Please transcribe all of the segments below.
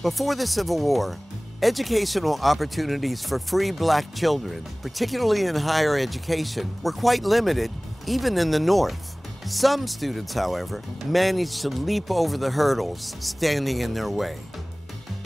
Before the Civil War, educational opportunities for free black children, particularly in higher education, were quite limited, even in the North. Some students, however, managed to leap over the hurdles standing in their way.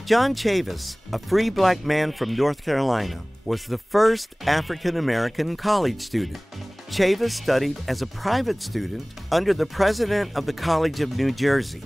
John Chavis, a free black man from North Carolina, was the first African American college student. Chavis studied as a private student under the president of the College of New Jersey,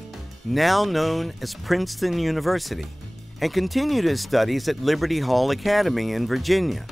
now known as Princeton University, and continued his studies at Liberty Hall Academy in Virginia.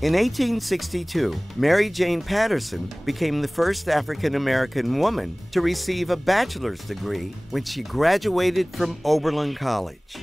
In 1862, Mary Jane Patterson became the first African American woman to receive a bachelor's degree when she graduated from Oberlin College.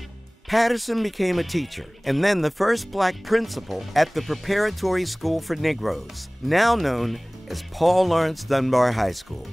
Patterson became a teacher and then the first black principal at the Preparatory School for Negroes, now known as Paul Laurence Dunbar High School.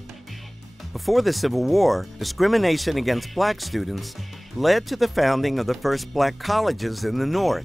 Before the Civil War, discrimination against black students led to the founding of the first black colleges in the North,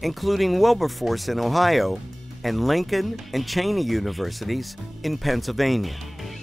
including Wilberforce in Ohio and Lincoln and Cheyney universities in Pennsylvania.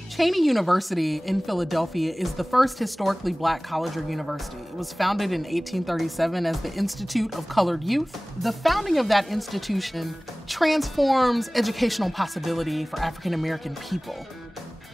Cheyney University in Philadelphia is the first historically black college or university. It was founded in 1837 as the Institute of Colored Youth. The founding of that institution transforms educational possibility for African American people.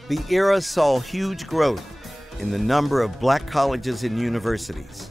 The era saw huge growth in the number of black colleges and universities,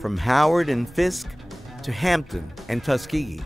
from Howard and Fisk to Hampton and Tuskegee.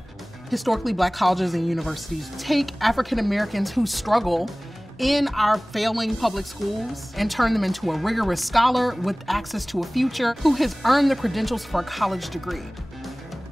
Historically black colleges and universities take African Americans who struggle in our failing public schools and turn them into a rigorous scholar with access to a future who has earned the credentials for a college degree.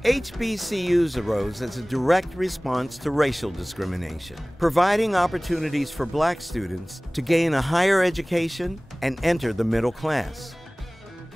HBCUs arose as a direct response to racial discrimination, providing opportunities for black students to gain a higher education and enter the middle class.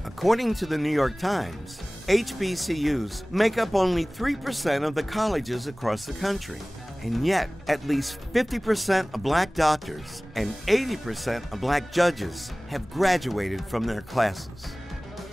According to the New York Times, HBCUs make up only 3% of the colleges across the country. And yet, at least 50% of black doctors and 80% of black judges have graduated from their classes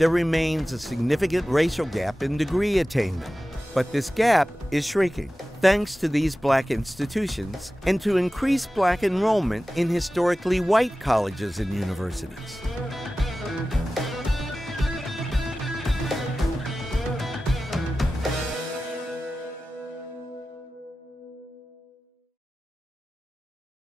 there remains a significant racial gap in degree attainment. But this gap is shrinking thanks to these black institutions and to increased black enrollment in historically white colleges and universities.